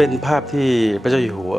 เป็นภาพที่พระเจ้าอยู่หัว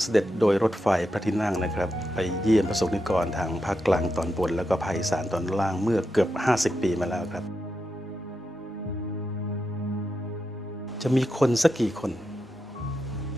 เสด็จโดยรถไฟพระที่นั่งนะครับ ไปเยี่ยมประสบนิกรทางภาคกลางตอนบน แล้วก็ภาคอีสานตอนล่างเมื่อเกือบ 50 ปีมาแล้วครับ จะมีคนสักกี่คน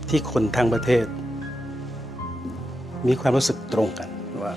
ที่คนทั้งประเทศ มีความรู้สึกตรงกันว่า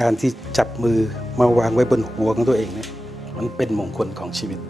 การที่จับมือมาวางไว้บนหัวของตัวเองเนี่ยมันเป็นมงคลของชีวิต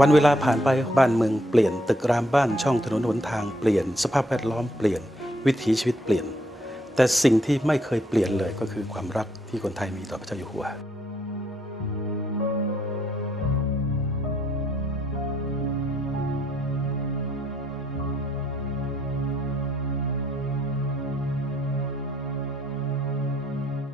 วันเวลาผ่านไปบ้านเมืองเปลี่ยนตึกรามบ้านช่องถนนหนทางเปลี่ยน สภาพแวดล้อมเปลี่ยน วิถีชีวิตเปลี่ยน แต่สิ่งที่ไม่เคยเปลี่ยนเลยก็คือความรักที่คนไทยมีต่อพระเจ้าอยู่หัว